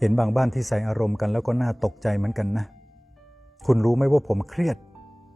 เห็นบางบ้านที่ใส่อารมณ์กันแล้วก็น่าตกใจเหมือนกันนะ คุณรู้ไหมว่าผมเครียด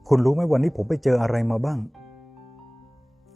คุณรู้ไหมวันนี้ผมไปเจออะไรมาบ้าง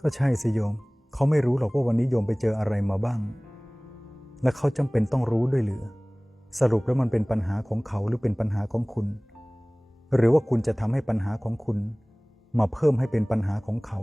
ก็ใช่สิโยม เขาไม่รู้หรอกว่าวันนี้โยมไปเจออะไรมาบ้าง และเขาจำเป็นต้องรู้ด้วยหรือ สรุปแล้วมันเป็นปัญหาของเขาหรือเป็นปัญหาของคุณ หรือว่าคุณจะทำให้ปัญหาของคุณ มาเพิ่มให้เป็นปัญหาของเขา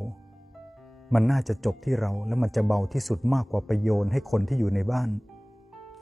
มันน่าจะจบที่เราและมันจะเบาที่สุดมากกว่าไปโยนให้คนที่อยู่ในบ้าน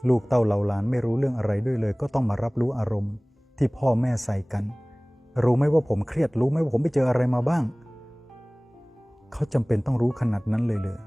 ลูกเต้าเหล่าหลานไม่รู้เรื่องอะไรด้วยเลย ก็ต้องมารับรู้อารมณ์ ที่พ่อแม่ใส่กัน รู้ไหมว่าผมเครียดรู้ไหมว่าผมไปเจออะไรมาบ้าง เขาจำเป็นต้องรู้ขนาดนั้นเลยเลย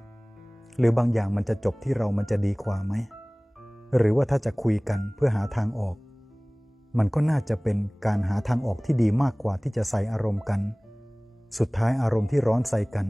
หรือบางอย่างมันจะจบที่เรามันจะดีกว่าไหม หรือว่าถ้าจะคุยกันเพื่อหาทางออก มันก็น่าจะเป็นการหาทางออกที่ดีมากกว่าที่จะใส่อารมณ์กัน สุดท้ายอารมณ์ที่ร้อนใส่กัน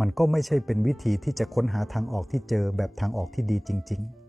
มันก็ไม่ใช่เป็นวิธีที่จะค้นหาทางออกที่เจอแบบทางออกที่ดีจริง ๆ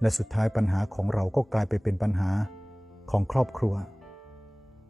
และสุดท้ายปัญหาของเราก็กลายไปเป็นปัญหาของครอบครัว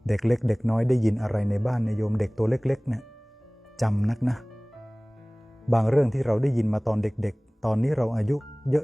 เด็กเล็ก เด็กน้อยได้ยินอะไรในบ้านในยโยมเด็กตัวเล็กๆเนี่ยจำนักนะ บางเรื่องที่เราได้ยินมาตอนเด็กๆ ตอนนี้เราอายุ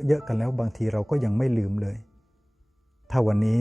เยอะๆกันแล้วบางทีเราก็ยังไม่ลืมเลย ถ้าวันนี้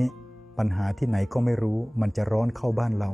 ปัญหาที่ไหนก็ไม่รู้มันจะร้อนเข้าบ้านเรา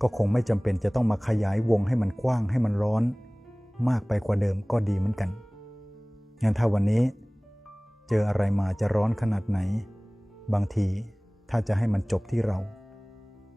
ก็คงไม่จำเป็นจะต้องมาขยายวงให้มันกว้างให้มันร้อน มากไปกว่าเดิมก็ดีเหมือนกันงั้นถ้าวันนี้ เจออะไรมาจะร้อนขนาดไหน บางทีถ้าจะให้มันจบที่เรา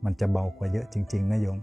มันจะเบากว่าเยอะจริง ๆนะโยม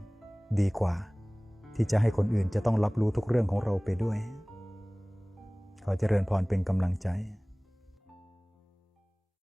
ดีกว่า ที่จะให้คนอื่นจะต้องรับรู้ทุกเรื่องของเราไปด้วย ขอเจริญพรเป็นกำลังใจ